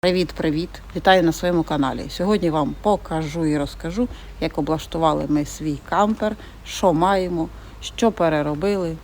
Привіт-привіт! Вітаю на своєму каналі. Сьогодні вам покажу і розкажу, як облаштували ми свій кампер, що маємо, що переробили.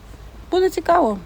Буде цікаво.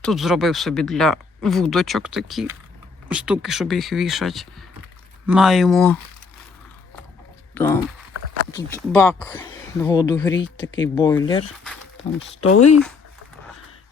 Тут зробив собі для вудочок такі штуки, щоб їх вішати. Маємо там, тут бак воду гріть, такий бойлер, там столи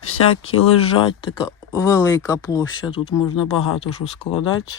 всякі лежать, така велика площа, тут можна багато що складати.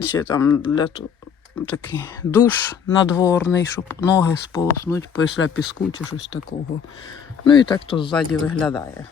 Ще там для такий душ надворний, щоб ноги сполоснуть після піску чи щось такого. Ну і так то ззаді виглядає.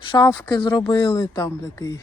Шафки зробили, там такий,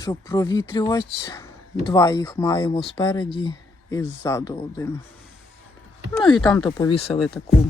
щоб провітрювати. Два їх маємо спереді і ззаду один. Ну і там то повісили таку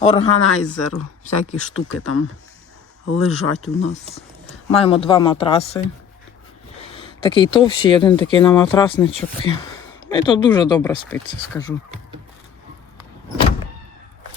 органайзер. Всякі штуки там лежать у нас. Маємо два матраси. Такий товщий, один такий на матрасничок. І то дуже добре спиться, скажу.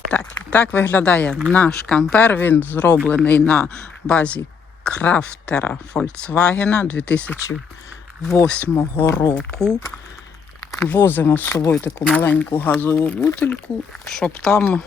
Так, так виглядає наш кампер. Він зроблений на базі крафтера Volkswagen 2008 року. Возимо з собою таку маленьку газову бутильку, щоб там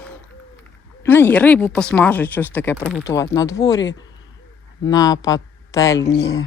на ній рибу посмажити, щось таке приготувати на дворі, на пательні,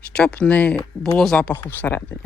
щоб не було запаху всередині.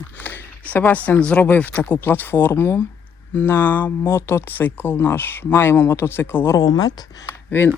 Себастьян зробив таку платформу на мотоцикл наш. Маємо мотоцикл Ромет. Він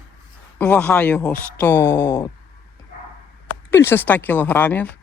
вага його 100, більше 100 кілограмів.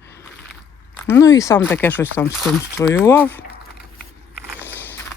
Ну і сам таке щось там сконструював.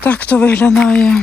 Так то виглядає.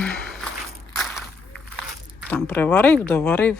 Там приварив, доварив.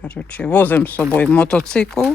Коротше, возимо з собою мотоцикл.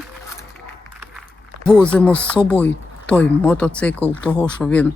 Возимо з собою той мотоцикл, того, що він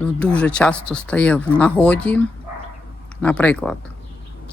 дуже часто стає в нагоді. Наприклад,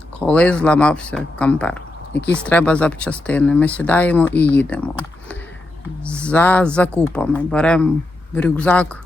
коли зламався кампер, якісь треба запчастини. Ми сідаємо і їдемо за закупами. Беремо рюкзак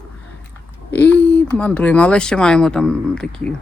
і мандруємо. Але ще маємо там такі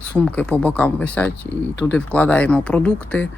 сумки по бокам висять і туди вкладаємо продукти.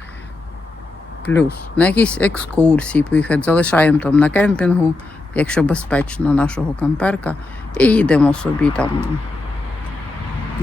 Плюс на якісь екскурсії поїхати, залишаємо там на кемпінгу, якщо безпечно, нашого камперка, і їдемо собі там.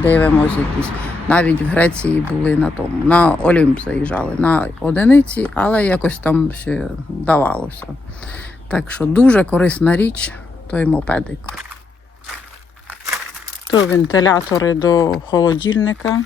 Дивимось якісь. Навіть в Греції були на тому. На Олімп заїжджали на одиниці, але якось там ще давалося. Так що дуже корисна річ той мопедик. То вентилятори до холодильника.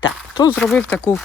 Так, то зробив таку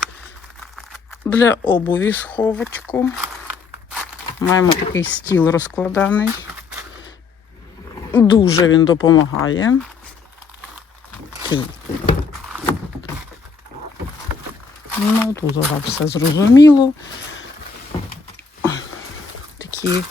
для обуві сховочку. Маємо такий стіл розкладаний. Дуже він допомагає. Ну, тут вже все зрозуміло. Такі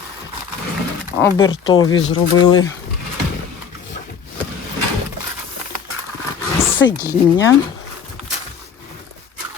обертові зробили сидіння.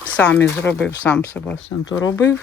Самі зробив, сам Себастьян то робив.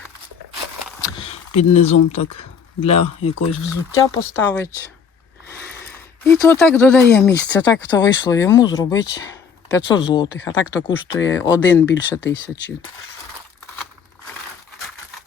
Під низом так для якогось взуття поставить. І то так додає місця. Так то вийшло йому зробити 500 злотих, а так то коштує один більше тисячі.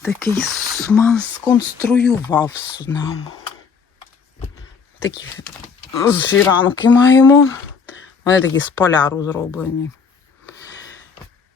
Такий сма- сконструював нам. Такі фіранки маємо. Вони такі з поляру зроблені.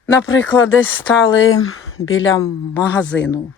Наприклад, десь стали біля магазину.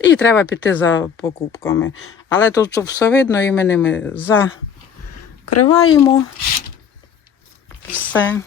І треба піти за покупками. Але тут все видно, і ми ними закриваємо все.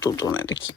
Тут вони такі.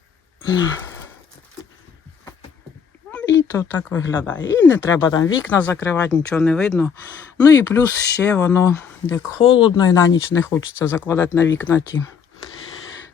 І то так виглядає. І не треба там вікна закривати, нічого не видно. Ну і плюс ще воно як холодно, і на ніч не хочеться закладати на вікна ті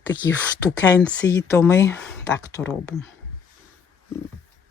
такі штукенці, то ми так то робимо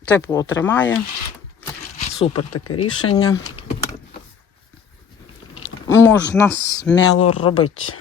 тепло тримає. Супер таке рішення. Можна сміло робити.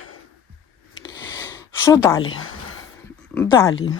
Що далі? Далі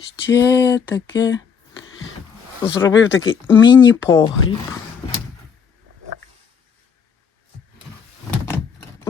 ще таке зробив такий міні-погріб.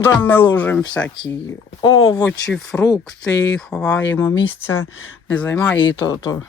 Там ми ложимо всякі овочі, фрукти, ховаємо місця, не займає і то, то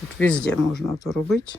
тут везде можна то робити.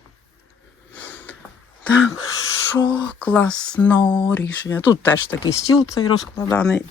Так що класно рішення. Тут теж такий стіл цей розкладаний.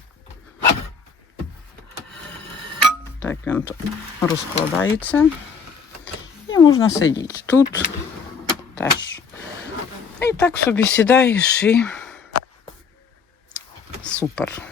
Так він розкладається. І можна сидіти. Тут теж. І так собі сідаєш і супер.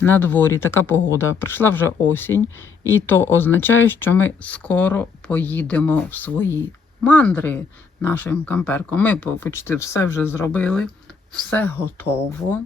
На дворі така погода. Прийшла вже осінь, і то означає, що ми скоро поїдемо в свої мандри нашим камперком. Ми по- почти все вже зробили, все готово.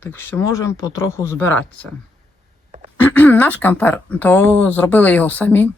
Так що можемо потроху збиратися. Наш кампер, то зробили його самі.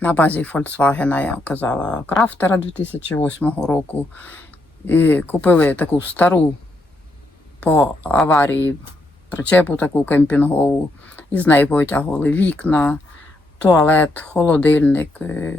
На базі Volkswagen, я казала, крафтера 2008 року. І купили таку стару по аварії причепу таку кемпінгову. І з неї повитягували вікна, туалет, холодильник, е,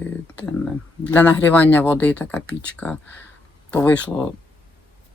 для нагрівання води така пічка. То вийшло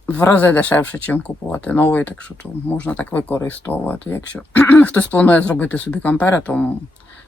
в рази дешевше, ніж купувати новий, так що то можна так використовувати. Якщо хтось планує зробити собі кампера, то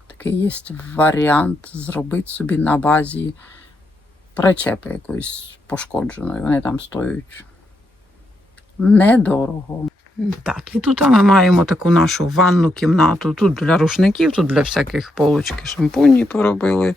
такий є варіант зробити собі на базі причепи якоїсь пошкодженої. Вони там стоять недорого. Так, і тут ми маємо таку нашу ванну кімнату. Тут для рушників, тут для всяких полочки шампуні поробили.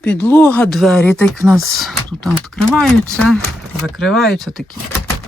Підлога, двері так в нас тут відкриваються, закриваються такі.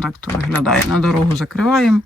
Так то виглядає. На дорогу закриваємо.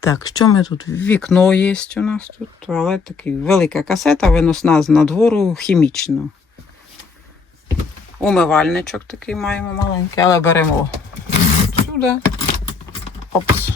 Так, що ми тут? Вікно є у нас тут. Туалет такий велика касета, виносна з надвору хімічно. Умивальничок такий маємо маленький, але беремо сюди. Опс.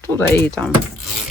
Туди і там.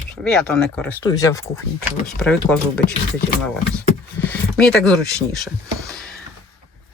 Щоб Я то не користуюсь, взяв в кухні чогось. Привикла зуби чистити і миватися. Мені так зручніше.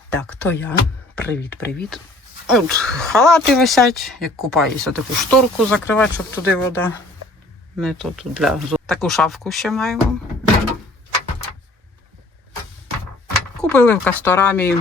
Так, то я. Привіт, привіт. От халати висять, як купаюся, таку шторку закривати, щоб туди вода. Не то тут для Таку шафку ще маємо. Купили в Касторамі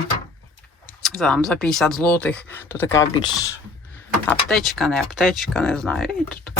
за 50 злотих. То така більш аптечка, не аптечка, не знаю. І, тут.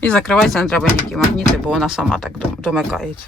і закривається, не треба ніякі магніти, бо вона сама так домикається.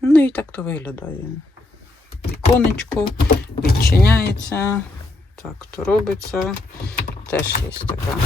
Ну і так то виглядає. Віконечко відчиняється. Так, то робиться. Теж є така.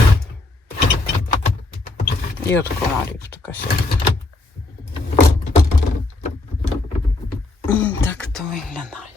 І от комарів така сітка. М, Так то виглядає.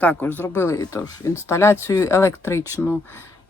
Також зробили тож інсталяцію електричну,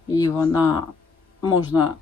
і вона можна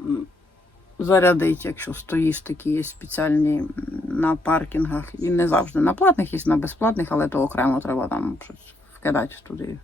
зарядити, якщо стоїш, такі є спеціальні на паркінгах. І не завжди на платних, є на безплатних, але то окремо треба там щось вкидати туди,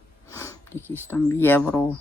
якісь там євро.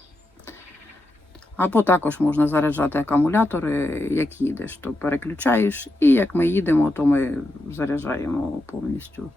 Або також можна заряджати акумулятори, як їдеш, то переключаєш, і як ми їдемо, то ми заряджаємо повністю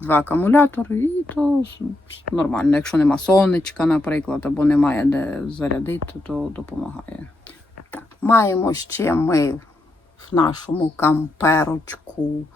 два акумулятори, і то нормально. Якщо нема сонечка, наприклад, або немає де зарядити, то допомагає. Так, маємо ще ми в нашому камперочку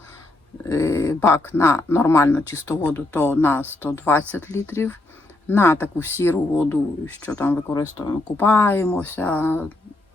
е, бак на нормальну чисту воду, то на 120 літрів. На таку сіру воду, що там використовуємо, купаємося,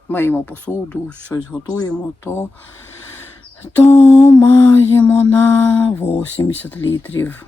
миємо посуду, щось готуємо, то, то маємо на 80 літрів.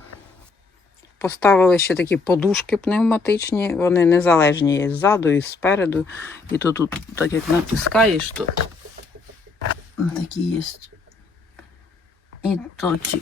Поставили ще такі подушки пневматичні, вони незалежні є ззаду і спереду. І то тут, так як натискаєш, то такі є. І то чи.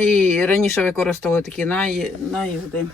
І раніше використовували такі наї- наїзди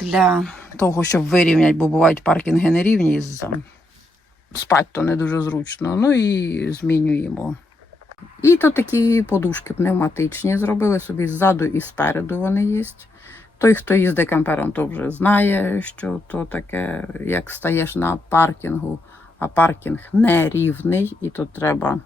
для того, щоб вирівняти, бо бувають паркінги нерівні спать то не дуже зручно. Ну і змінюємо. І то такі подушки пневматичні зробили собі ззаду і спереду вони є. Той, хто їздить кампером, то вже знає, що то таке, як стаєш на паркінгу, а паркінг нерівний, і то треба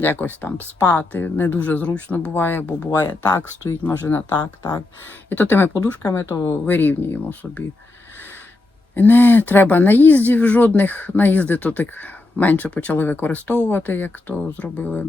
якось там спати. Не дуже зручно буває, бо буває так, стоїть машина так, так. І то тими подушками то вирівнюємо собі. Не треба наїздів жодних. Наїзди то так менше почали використовувати, як то зробили.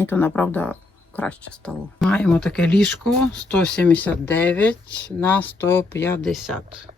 І то, направда, краще стало. Маємо таке ліжко 179 на 150.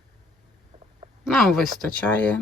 Нам вистачає.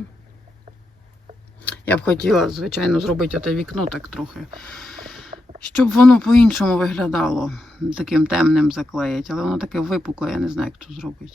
Я б хотіла, звичайно, зробити оте вікно так трохи. Щоб воно по-іншому виглядало. Таким темним заклеїть, але воно таке випукле, я не знаю, як то зробити.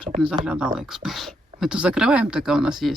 Щоб не заглядало спиш. Ми то закриваємо, таке у нас є.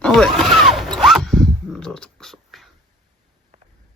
Але.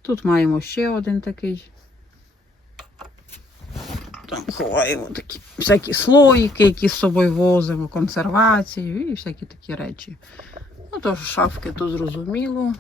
Тут маємо ще один такий. Там ховаємо такі всякі слоїки, які з собою возимо, консервацію і всякі такі речі. Ну, тож шафки тут зрозуміло.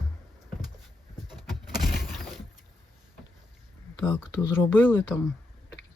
Так, то зробили там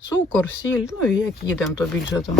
цукор, сіль, ну і як їдемо, то більше там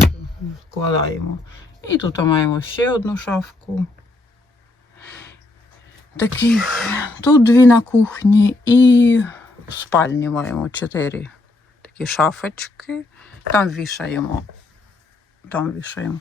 вкладаємо. І тут маємо ще одну шафку. Таких. Тут дві на кухні і в спальні маємо чотири такі шафочки. Там вішаємо. Там вішаємо.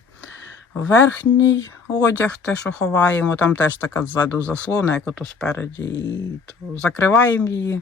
Верхній одяг, те, що ховаємо, там теж така ззаду заслона, як ото спереді. І то закриваємо її.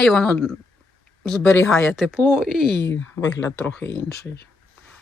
І воно зберігає тепло і вигляд трохи інший.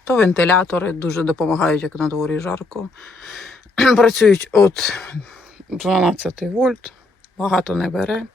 То вентилятори дуже допомагають, як на дворі жарко. Працюють от 12 вольт, багато не бере.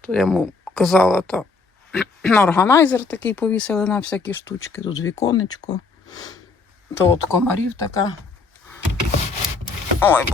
То я йому казала, то органайзер такий повісили на всякі штучки, тут віконечко. То от комарів така. Ой,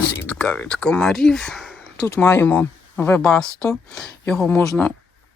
сітка від комарів. Тут маємо вебасто. Його можна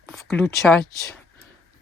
включати.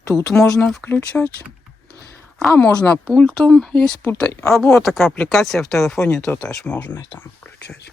Тут можна включати. А можна пультом, є пульт. Або така аплікація в телефоні, то теж можна там включати.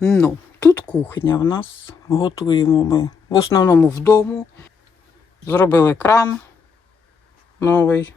Ну, тут кухня в нас. Готуємо ми в основному вдома. Зробили кран новий.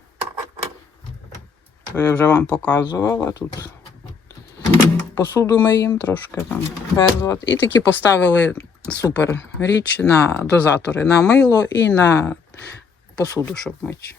То я вже вам показувала. Тут посуду ми їм трошки там безлад. І такі поставили супер річ на дозатори на мило і на посуду, щоб мити.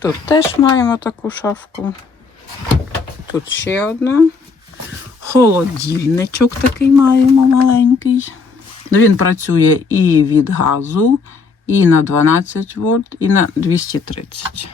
Тут теж маємо таку шафку. Тут ще одна. Холодильничок такий маємо маленький. Він працює і від газу, і на 12 вольт, і на 230.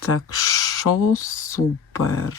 Так що супер.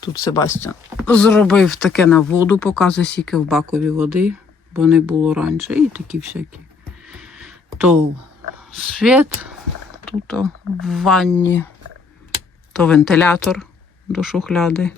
Тут Себастьян зробив таке на воду, показує скільки в бакові води, бо не було раніше. І такі всякі. То світ тут в ванні, то вентилятор до шухляди.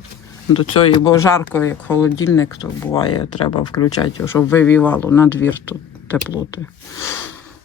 До цієї, бо жарко, як холодильник, то буває, треба включати щоб вивівало на двір тут теплоти.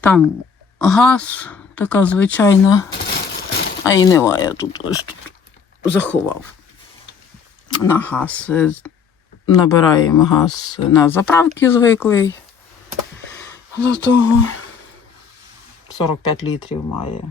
Там газ, така звичайна, а і немає тут ось тут заховав. На газ. Е, Набираємо газ на заправки звиклий. До того 45 літрів має.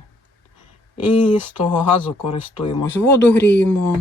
І з того газу користуємось. Воду гріємо,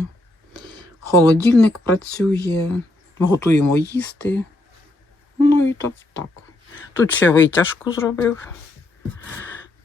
холодильник працює, готуємо їсти. Ну і то так. Тут ще витяжку зробив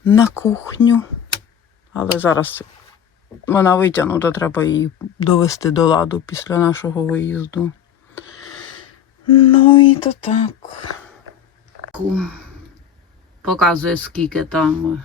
на кухню. Але зараз вона витягнута, треба її довести до ладу після нашого виїзду. Ну і то так. Показує, скільки там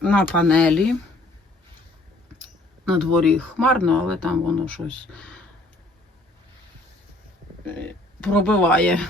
на панелі. На дворі хмарно, але там воно щось е, пробиває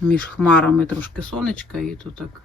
між хмарами трошки сонечка і то так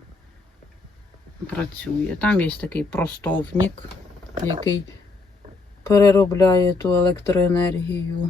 працює. Там є такий простовник, який переробляє ту електроенергію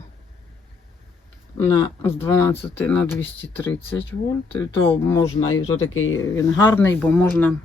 на, з 12 на 230 вольт. То можна, і то такий він гарний, бо можна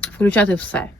включати все.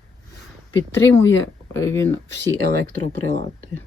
Підтримує він всі електроприлади.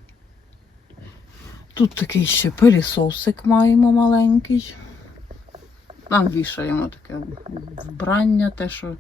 Тут такий ще пилісосик маємо маленький. Там вішаємо таке вбрання, те, що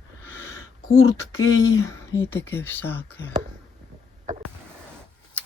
куртки і таке всяке.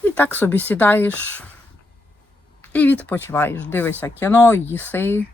І так собі сідаєш і відпочиваєш. Дивишся кіно, їси.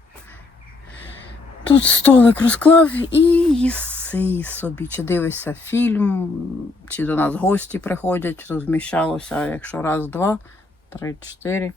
Тут столик розклав і їси собі. Чи дивишся фільм, чи до нас гості приходять, тут вміщалося, якщо раз-два, три, чотири,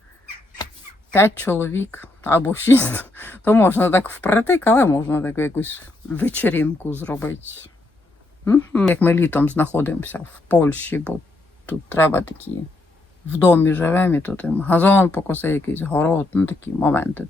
п'ять чоловік або шість, то можна так впритик, але можна таку якусь вечеринку зробити. Як ми літом знаходимося в Польщі, бо тут треба такі в домі живемо, і тут газон покоси, якийсь город, ну такі моменти.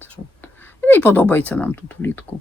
І подобається нам тут влітку.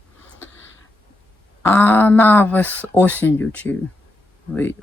А на вес осінню чи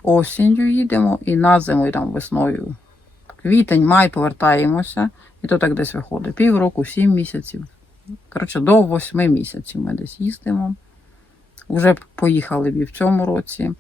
осінню їдемо і на зиму, і там весною. Квітень, май повертаємося, і то так десь виходить. Півроку, сім місяців. Коротше, до восьми місяців ми десь їздимо. Уже поїхали б і в цьому році,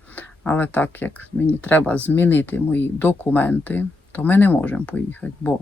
але так як мені треба змінити мої документи, то ми не можемо поїхати, бо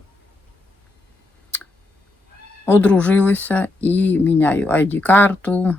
одружилися і міняю ID-карту.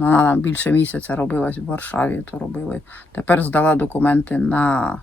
Вона нам більше місяця робилась в Варшаві, то робили. Тепер здала документи на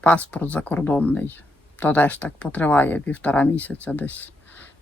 паспорт закордонний. То теж так потриває півтора місяця десь.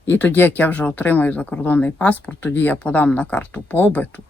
І тоді, як я вже отримаю закордонний паспорт, тоді я подам на карту побиту.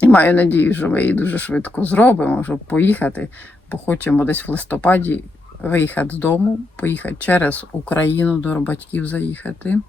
І маю надію, що ми її дуже швидко зробимо, щоб поїхати, бо хочемо десь в листопаді виїхати з дому, поїхати через Україну до батьків заїхати.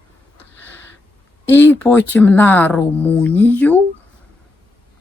І потім на Румунію,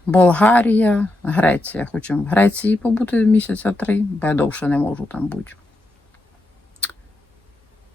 Болгарія, Греція. Хочемо в Греції побути місяця три, бо я довше не можу там бути.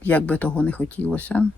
Як би того не хотілося.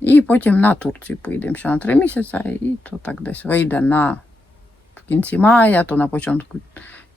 І потім на Турцію поїдемо ще на три місяці, і то так десь вийде на в кінці мая, то на початку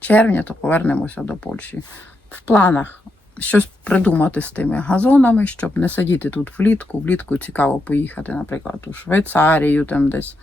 червня, то повернемося до Польщі. В планах щось придумати з тими газонами, щоб не сидіти тут влітку. Влітку цікаво поїхати, наприклад, у Швейцарію, там десь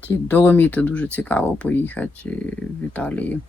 ті доломіти дуже цікаво поїхати в Італії.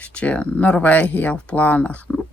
Ще Норвегія в планах. Ну,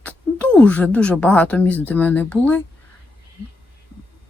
дуже, дуже багато місць, де ми не були.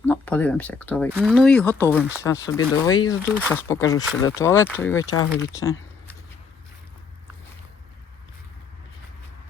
Ну, подивимося, як то вийде. Ну і готуємося собі до виїзду. Зараз покажу, що до туалету і витягується.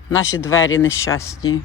Наші двері нещасні.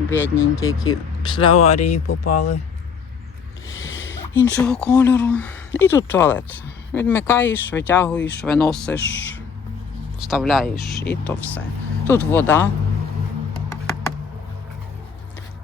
Бідненькі, які після аварії попали іншого кольору. І тут туалет. Відмикаєш, витягуєш, виносиш, вставляєш і то все. Тут вода.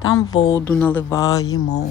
Там воду наливаємо.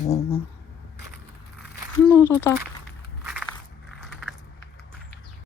Ну, то так.